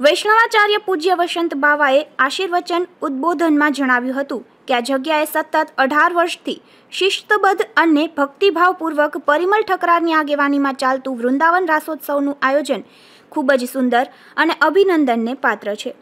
વૈષ્ણવાચાર્ય પૂજ્ય વસંત બાવાએ આશીર્વચન ઉદ્બોધનમાં જણાવ્યું હતું કે આ જગ્યાએ સતત અઢાર વર્ષથી શિસ્તબદ્ધ અને ભક્તિભાવપૂર્વક પરિમલ ઠકરારની આગેવાનીમાં ચાલતું વૃંદાવન રાસોત્સવનું આયોજન ખૂબ જ સુંદર અને અભિનંદનને પાત્ર છે.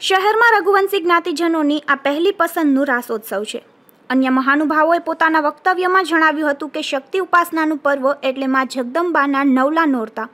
શહેરમાં રઘુવંશી જ્ઞાતિજનોની આ પહેલી પસંદનું રાસોત્સવ છે. અન્ય મહાનુભાવોએ પોતાના વક્તવ્યમાં જણાવ્યું હતું કે શક્તિ ઉપાસનાનું પર્વ એટલે માં જગદંબાના નવલા નોરતા.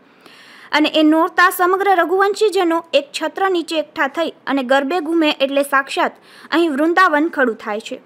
અને એ નોરતા સમગ્ર રઘુવંશીજનો એક છત્ર નીચે એકઠા થઈ અને ગરબે ઘૂમે એટલે સાક્ષાત અહીં વૃંદાવન ખડું થાય છે.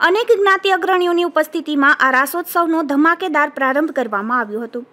અનેક જ્ઞાતિ અગ્રણીઓની ઉપસ્થિતિમાં આ રાસોત્સવનો ધમાકેદાર પ્રારંભ કરવામાં આવ્યો હતો.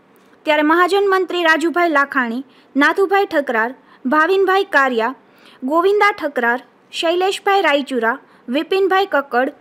ત્યારે મહાજન મંત્રી રાજુભાઈ લાખાણી, નાથુભાઈ ઠકરાર, ભાવિનભાઈ કારિયા, ગોવિંદા ઠકરાર, શૈલેષભાઈ રાયચુરા, વિપિનભાઈ કક્કડ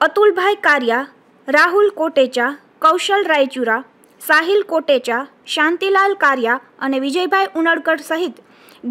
અતુલભાઈ કારિયા રાહુલ કોટેચા કૌશલ રાયચુરા સાહિલ કોટેચા શાંતિલાલ કારિયા અને વિજયભાઈ ઉનડકર સહિત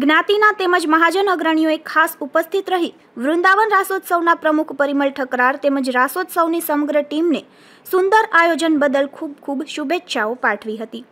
જ્ઞાતિના તેમજ મહાજન અગ્રણીઓએ ખાસ ઉપસ્થિત રહી વૃંદાવન રાસોત્સવના પ્રમુખ પરિમલ ઠકરાર તેમજ રાસોત્સવની સમગ્ર ટીમને સુંદર આયોજન બદલ ખૂબ ખૂબ શુભેચ્છાઓ પાઠવી હતી.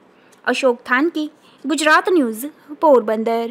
અશોક થાનકી, ગુજરાત ન્યૂઝ પોરબંદર.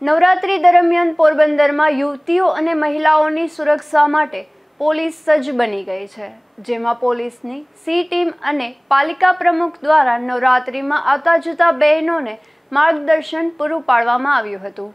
નવરાત્રી દરમિયાન પોરબંદરમાં યુવતીઓ અને મહિલાઓની સુરક્ષા માટે પોલીસ સજ્જ બની ગઈ છે, જેમાં પોલીસની સી ટીમ અને પાલિકા પ્રમુખ દ્વારા નવરાત્રીમાં આવતા જતા બહેનોને માર્ગદર્શન પૂરું પાડવામાં આવ્યું હતું.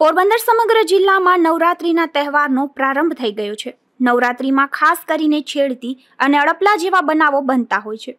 પોરબંદર સમગ્ર જિલ્લામાં નવરાત્રીના તહેવારનો પ્રારંભ થઈ ગયો છે. નવરાત્રીમાં ખાસ કરીને છેડતી અને અડપલા જેવા બનાવો બનતા હોય છે.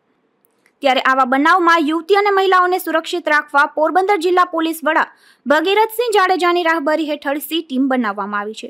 ત્યારે આવા બનાવમાં યુવતી અને મહિલાઓને સુરક્ષિત રાખવા પોરબંદર જિલ્લા પોલીસ વડા ભગીરથસિંહ જાડેજાની રાહબરી હેઠળ સી ટીમ બનાવવામાં આવી છે,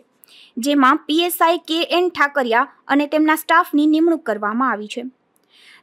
જેમાં પીએસઆઈ કે એન ઠાકરિયા અને તેમના સ્ટાફની નિમણૂક કરવામાં આવી છે.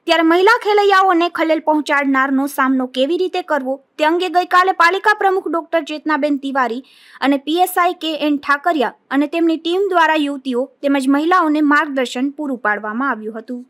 ત્યારે મહિલા ખેલૈયાઓને ખલેલ પહોંચાડનારનો સામનો કેવી રીતે કરવો તે અંગે ગઈકાલે પાલિકા પ્રમુખ ડોક્ટર ચેતનાબેન તિવારી અને પીએસઆઈ કે એન ઠાકરિયા અને તેમની ટીમ દ્વારા યુવતીઓ તેમજ મહિલાઓને માર્ગદર્શન પૂરું પાડવામાં આવ્યું હતું.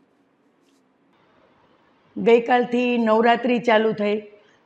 ગઈકાલથી નવરાત્રિ ચાલુ થઈ.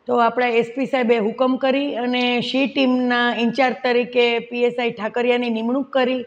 તો આપણા એસપી સાહેબે હુકમ કરી અને શી ટીમના ઇન્ચાર્જ તરીકે પીએસઆઈ ઠાકરિયાની નિમણૂક કરી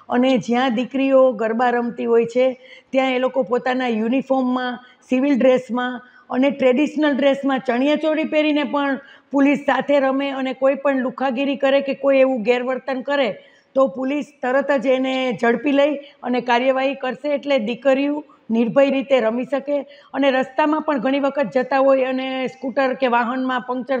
અને જ્યાં દીકરીઓ ગરબા રમતી હોય છે, ત્યાં એ લોકો પોતાના યુનિફોર્મમાં, સિવિલ ડ્રેસમાં અને ટ્રેડિશનલ ડ્રેસમાં ચણિયાચોળી પહેરીને પણ પોલીસ સાથે રમે અને કોઈ પણ લુખાગીરી કરે કે કોઈ એવું ગેરવર્તન કરે, તો પોલીસ તરત જ એને ઝડપી લઈ અને કાર્યવાહી કરશે એટલે દીકરીઓ નિર્ભય રીતે રમી શકે અને રસ્તામાં પણ ઘણી વખત જતા હોય અને સ્કૂટર કે વાહનમાં પંક્ચર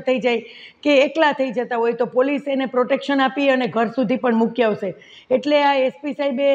થઈ જાય કે એકલા થઈ જતા હોય તો પોલીસ એને પ્રોટેક્શન આપી અને ઘર સુધી પણ મૂકી આવશે. એટલે આ એસપી સાહેબે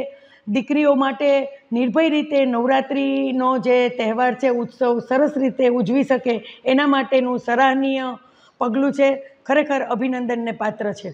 દીકરીઓ માટે નિર્ભય રીતે નવરાત્રિનો જે તહેવાર છે, ઉત્સવ સરસ રીતે ઉજવી શકે એના માટેનું સરાહનીય પગલું છે. ખરેખર અભિનંદનને પાત્ર છે.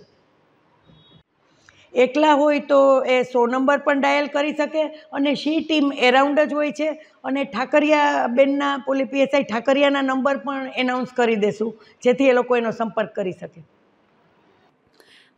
એકલા હોય તો એ સો નંબર પણ ડાયલ કરી શકે અને શી ટીમ એરાઉન્ડ જ હોય છે. અને ઠાકરિયા બેનના પોલી પીએસઆઈ ઠાકરિયાના નંબર પણ એનાઉન્સ કરી દેશું, જેથી એ લોકો એનો સંપર્ક કરી શકે.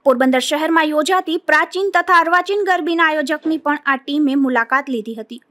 પોરબંદર શહેરમાં યોજાતી પ્રાચીન તથા અર્વાચીન ગરબીના આયોજકની પણ આ ટીમે મુલાકાત લીધી હતી.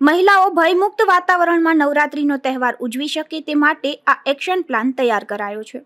મહિલાઓ ભયમુક્ત વાતાવરણમાં નવરાત્રીનો તહેવાર ઉજવી શકે તે માટે આ એક્શન પ્લાન તૈયાર કરાયો છે.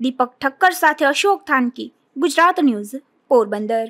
દીપક ઠક્કર સાથે અશોક થાનકી, ગુજરાત ન્યૂઝ, પોરબંદર.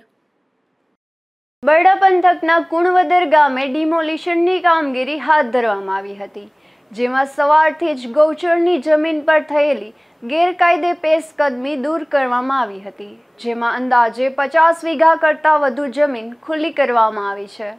બરડા પંથકના કુણવદર ગામે ડિમોલિશનની કામગીરી હાથ ધરવામાં આવી હતી, જેમાં સવારથી જ ગૌચરની જમીન પર થયેલી ગેરકાયદે પેશકદમી દૂર કરવામાં આવી હતી, જેમાં અંદાજે પચાસ વીઘા કરતાં વધુ જમીન ખુલ્લી કરવામાં આવી છે.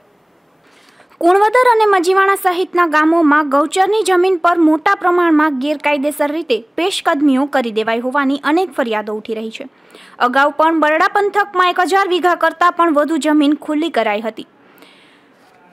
કુણવદર અને મજીવાણા સહિતના ગામોમાં ગૌચરની જમીન પર મોટા પ્રમાણમાં ગેરકાયદેસર રીતે પેશકદમીઓ કરી દેવાઈ હોવાની અનેક ફરિયાદો ઉઠી રહી છે. અગાઉ પણ બરડા પંથકમાં એક હજાર વીઘા કરતાં પણ વધુ જમીન ખુલ્લી કરાઈ હતી.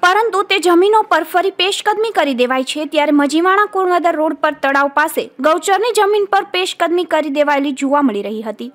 પરંતુ તે જમીનો પર ફરી પેશકદમી કરી દેવાય છે ત્યારે મજીવાણા કુણવદર રોડ પર તળાવ પાસે ગૌચરની જમીન પર પેશકદમી કરી દેવાયેલી જોવા મળી રહી હતી.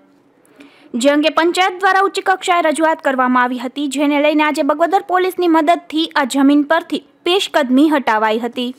જે અંગે પંચાયત દ્વારા ઉચ્ચ કક્ષાએ રજૂઆત કરવામાં આવી હતી, જેને લઈને આજે બગવદર પોલીસની મદદથી આ જમીન પરથી પેશકદમી હટાવાઈ હતી.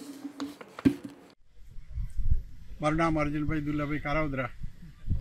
મારું નામ અર્જુનભાઈ દુલ્લાભાઈ કારાવદરા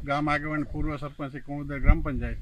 ગામ આગેવાન પૂર્વ સરપંચ કુણુદર ગ્રામ પંચાયત.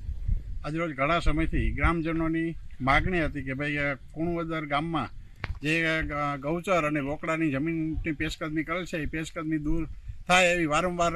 આજરોજ ઘણા સમયથી ગ્રામજનોની માગણી હતી કે ભાઈ કુણવદર ગામમાં જે ગૌચર અને વોકડાની જમીનની પેશકદમી કરેલ છે, એ પેશકદમી દૂર થાય એવી વારંવાર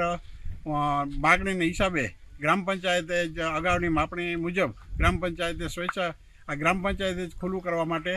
માગણીના હિસાબે ગ્રામ પંચાયતે જ અગાઉની માપણી મુજબ ગ્રામ પંચાયતે સ્વેચ્છા આ ગ્રામ પંચાયતે ખુલ્લું કરવા માટે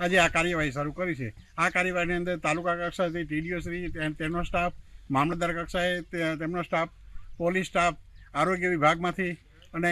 આજે આ કાર્યવાહી શરૂ કરી છે. આ કાર્યવાહીની અંદર તાલુકા કક્ષાથી ટીડીઓ શ્રી તેનો સ્ટાફ, મામલતદાર કક્ષાએ તેમનો સ્ટાફ, પોલીસ સ્ટાફ, આરોગ્ય વિભાગમાંથી અને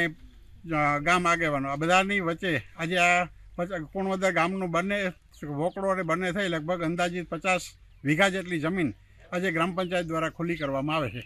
ગામ આગેવાનો. આ બધાની વચ્ચે આજે આ કુણવદર ગામનું બંને વોકડો અને બંને થઈ લગભગ અંદાજિત પચાસ વીઘા જેટલી જમીન આજે ગ્રામ પંચાયત દ્વારા ખુલ્લી કરવામાં આવે છે.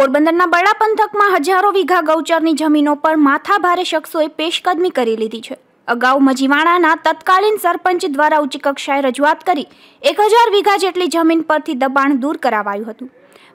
પોરબંદરના બરડા પંથકમાં હજારો વીઘા ગૌચરની જમીનો પર માથાભારે શખ્સોએ પેશકદમી કરી લીધી છે. અગાઉ મજીવાણાના તત્કાલીન સરપંચ દ્વારા ઉચ્ચ કક્ષાએ રજૂઆત કરી એક હજાર વીઘા જેટલી જમીન પરથી દબાણ દૂર કરાવાયું હતું.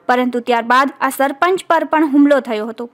પરંતુ ત્યારબાદ આ સરપંચ પર પણ હુમલો થયો હતો.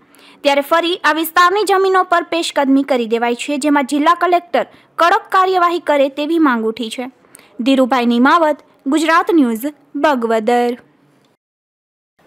ત્યારે ફરી આ વિસ્તારની જમીનો પર પેશકદમી કરી દેવાઈ છે, જેમાં જિલ્લા કલેક્ટર કડક કાર્યવાહી કરે તેવી માંગ ઉઠી છે. ધીરુભાઈ નિમાવત, ગુજરાત ન્યૂઝ, બગવદર.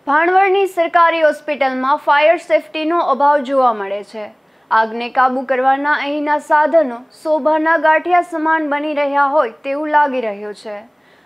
ભાણવડની સરકારી હોસ્પિટલમાં ફાયર સેફટીનો અભાવ જોવા મળે છે. આગને કાબૂ કરવાના અહીંના સાધનો શોભાના ગાંઠિયા સમાન બની રહ્યા હોય તેવું લાગી રહ્યું છે.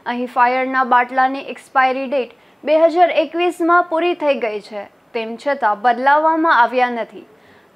અહીં ફાયરના બાટલાની એક્સપાયરી ડેટ બે હજાર એકવીસમાં પૂરી થઈ ગઈ છે. તેમ છતાં બદલાવવામાં આવ્યા નથી.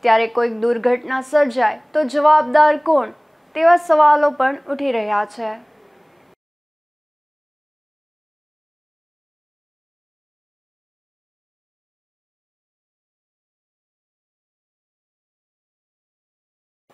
ત્યારે કોઈક દુર્ઘટના સર્જાય તો જવાબદાર કોણ? તેવા સવાલો પણ ઉઠી રહ્યા છે.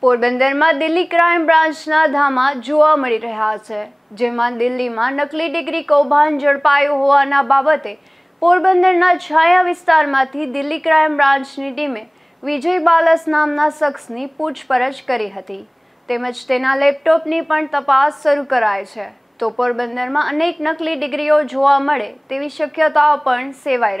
પોરબંદરમાં દિલ્હી ક્રાઇમ બ્રાન્ચના ધામા જોવા મળી રહ્યા છે, જેમાં દિલ્હીમાં નકલી ડિગ્રી કૌભાંડ ઝડપાયું હોવાના બાબતે પોરબંદરના છાયા વિસ્તારમાંથી દિલ્હી ક્રાઇમ બ્રાન્ચની ટીમે વિજય બાલસ નામના શખ્સની પૂછપરછ કરી હતી. તેમજ તેના લેપટોપની પણ તપાસ શરૂ કરાય છે. તો પોરબંદરમાં અનેક નકલી ડિગ્રીઓ જોવા મળે તેવી શક્યતાઓ પણ સેવાઈ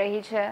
રહી છે.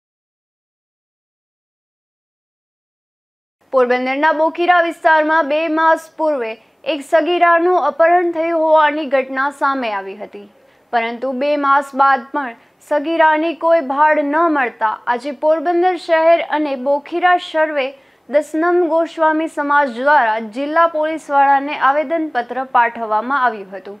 પોરબંદરના બોખીરા વિસ્તારમાં બે માસ પૂર્વે એક સગીરાનું અપહરણ થયું હોવાની ઘટના સામે આવી હતી. પરંતુ બે માસ બાદ પણ સગીરાની કોઈ ભાડ ન મળતા આજે પોરબંદર શહેર અને બોખીરા સર્વે દસનમ ગોસ્વામી સમાજ દ્વારા જિલ્લા પોલીસ વડાને આવેદનપત્ર પાઠવવામાં આવ્યું હતું.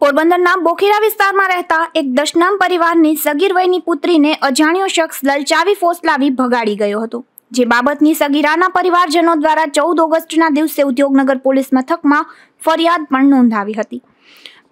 પોરબંદરના બોખીરા વિસ્તારમાં રહેતા એક દશનામ પરિવારની સગીર વયની પુત્રીને અજાણ્યો શખ્સ લલચાવી ફોસલાવી ભગાડી ગયો હતો. જે બાબતની સગીરાના પરિવારજનો દ્વારા ચૌદ ઓગસ્ટના દિવસે ઉદ્યોગનગર પોલીસ મથકમાં ફરિયાદ પણ નોંધાવી હતી.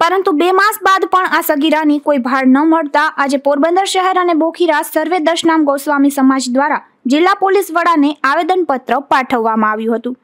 પરંતુ બે માસ બાદ પણ આ સગીરાની કોઈ ભાડ ન મળતા આજે પોરબંદર શહેર અને બોખીરા સર્વે દશનામ ગોસ્વામી સમાજ દ્વારા જિલ્લા પોલીસ વડાને આવેદનપત્ર પાઠવવામાં આવ્યું હતું.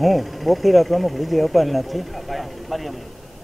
હું બોખીરા પ્રમુખ વિજય અપારનાથથી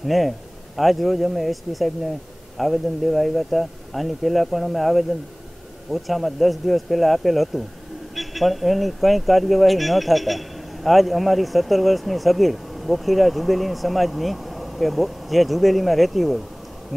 ને આજ રોજ અમે એસપી સાહેબને આવેદન દેવા આવ્યા હતા. આની પહેલાં પણ અમે આવેદન ઓછામાં દસ દિવસ પહેલાં આપેલ હતું. પણ એની કંઈ કાર્યવાહી ન થતાં. આજ અમારી સત્તર વર્ષની સગીર બોખીરા જુબેલી સમાજની કે જે જુબેલીમાં રહેતી હોય,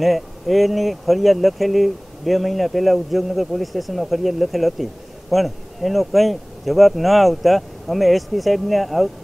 ને એની ફરિયાદ લખેલી બે મહિના પહેલાં ઉદ્યોગનગર પોલીસ સ્ટેશનમાં ફરિયાદ લખેલ હતી. પણ એનો કંઈ જવાબ ન આવતા અમે એસપી સાહેબને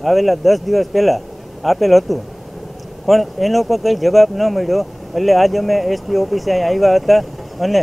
આવેલા દસ દિવસ પહેલાં આપેલ હતું. પણ એનો પણ કંઈ જવાબ ન મળ્યો. એટલે આજે અમે એસપી ઓફિસે અહીં આવ્યા હતા અને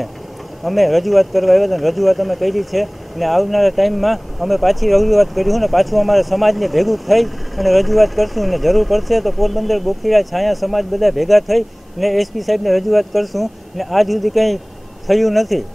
અમે રજૂઆત કરવા આવ્યા હતા. રજૂઆત અમે કરી છે ને આવનારા ટાઈમમાં અમે પાછી રજૂઆત કરીશું ને પાછું અમારા સમાજને ભેગું થઈ અને રજૂઆત કરશું ને જરૂર પડશે તો પોરબંદર, બોખીરા, છાયા સમાજ બધા ભેગા થઈ ને એસપી સાહેબને રજૂઆત કરશું ને આજ સુધી કંઈ થયું નથી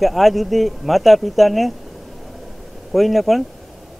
કે આજ સુધી માતા પિતાને કોઈને પણ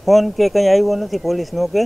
ફોન કે કંઈ આવ્યો નથી, પોલીસનો કે?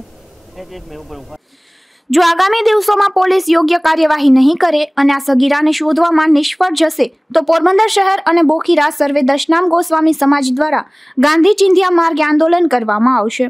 જો આગામી દિવસોમાં પોલીસ યોગ્ય કાર્યવાહી નહીં કરે અને આ સગીરાને શોધવામાં નિષ્ફળ જશે, તો પોરબંદર શહેર અને બોખીરા સર્વે દશનામ ગોસ્વામી સમાજ દ્વારા ગાંધી ચિંધ્યા માર્ગે આંદોલન કરવામાં આવશે.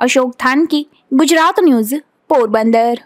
અશોક થાનકી, ગુજરાત ન્યૂઝ, પોરબંદર.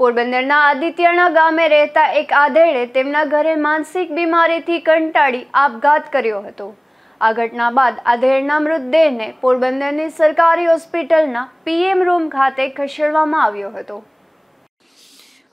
પોરબંદરના આદિત્યના ગામે રહેતા એક આધેડે તેમના ઘરે માનસિક બીમારીથી કંટાળી આપઘાત કર્યો હતો. આ ઘટના બાદ આધેડના મૃતદેહને પોરબંદરની સરકારી હોસ્પિટલના પીએમ રૂમ ખાતે ખસેડવામાં આવ્યો હતો.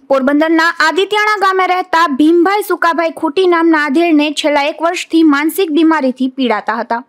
પોરબંદરના આદિત્યાણા ગામે રહેતા ભીમભાઈ સુકાભાઈ ખૂટી નામના આધેડને છેલ્લા એક વર્ષથી માનસિક બીમારીથી પીડાતા હતા.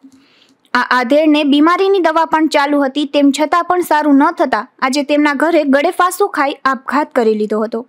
આ આધેડને બીમારીની દવા પણ ચાલુ હતી, તેમ છતાં પણ સારું ન થતાં આજે તેમના ઘરે ગળે ફાંસો ખાઈ આપઘાત કરી લીધો હતો.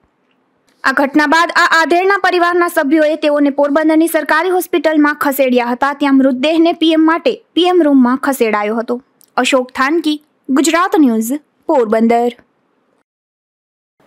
આ ઘટના બાદ આ આધેડના પરિવારના સભ્યોએ તેઓને પોરબંદરની સરકારી હોસ્પિટલમાં ખસેડ્યા હતા. ત્યાં મૃતદેહને પીએમ માટે પીએમ રૂમમાં ખસેડાયો હતો. અશોક થાનકી, ગુજરાત ન્યૂઝ, પોરબંદર.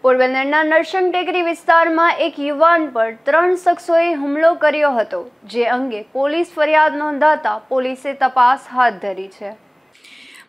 પોરબંદરના નરસંગ ટેકરી વિસ્તારમાં એક યુવાન પર ત્રણ શખ્સોએ હુમલો કર્યો હતો, જે અંગે પોલીસ ફરિયાદ નોંધાતા પોલીસે તપાસ હાથ ધરી છે.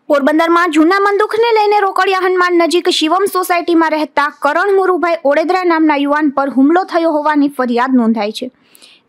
પોરબંદરમાં જૂના મંદુખને લઈને રોકડિયા હનુમાન નજીક શિવમ સોસાયટીમાં રહેતા કરણ મુરુભાઈ ઓડેદરા નામના યુવાન પર હુમલો થયો હોવાની ફરિયાદ નોંધાઈ છે.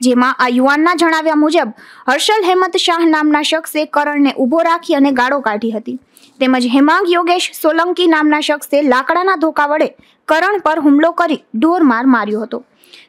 જેમાં આ યુવાનના જણાવ્યા મુજબ, હર્ષલ હેમંત શાહ નામના શખ્સે કરણને ઊભો રાખી અને ગાળો કાઢી હતી. તેમજ હેમાંગ યોગેશ સોલંકી નામના શખ્સે લાકડાના ધોકા વડે કરણ પર હુમલો કરી ઢોરમાર માર્યો હતો.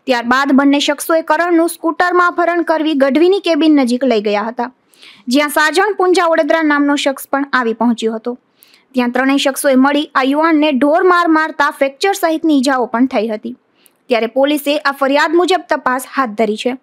ત્યારબાદ બંને શખ્સોએ કરણનું સ્કૂટરમાં અપહરણ કરવી ગઢવીની કેબિન નજીક લઈ ગયા હતા. જ્યાં સાજણ પુંજા વડોદરા નામનો શખ્સ પણ આવી પહોંચ્યો હતો. ત્યાં ત્રણેય શખ્સોએ મળી આ યુવાનને ઢોર માર મારતા ફ્રેક્ચર સહિતની ઈજાઓ પણ થઈ હતી. ત્યારે પોલીસે આ ફરિયાદ મુજબ તપાસ હાથ ધરી છે.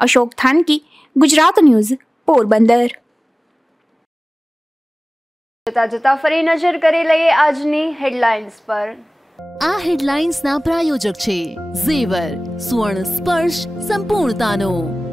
અશોક થાનકી ગુજરાત ન્યૂઝ પોરબંદર. જતા જતા ફરી નજર કરી લઈએ આજની હેડલાઇન્સ પર. આ હેડલાઇન્સના પ્રાયોજક છે ઝેવર સુવર્ણ સ્પર્શ સંપૂર્ણતાનો.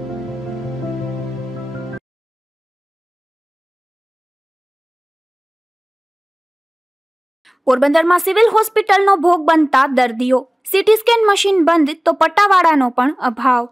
પોરબંદરમાં સિવિલ હોસ્પિટલનો ભોગ બનતા દર્દીઓ. સીટી સ્કેન મશીન બંધ તો પટ્ટાવાળાનો પણ અભાવ.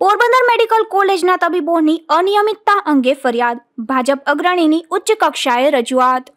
પોરબંદર મેડિકલ કોલેજના તબીબોની અનિયમિતતા અંગે ફરિયાદ. ભાજપ અગ્રણીની ઉચ્ચ કક્ષાએ રજૂઆત.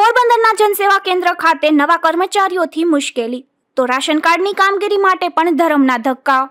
પોરબંદરના જનસેવા કેન્દ્ર ખાતે નવા કર્મચારીઓથી મુશ્કેલી. તો રાશન કાર્ડની કામગીરી માટે પણ ધરમના ધક્કા.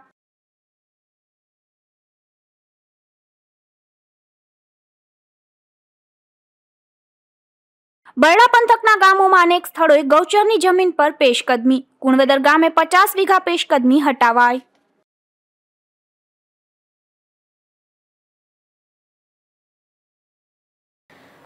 બરડા પંથકના ગામોમાં અનેક સ્થળોએ ગૌચરની જમીન પર પેશકદમી. કુણવેદર ગામે પચાસ વીઘા પેશકદમી હટાવાય.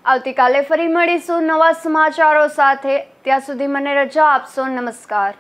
આવતીકાલે ફરી મળીશું નવા સમાચારો સાથે. ત્યાં સુધી મને રજા આપશો. નમસ્કાર.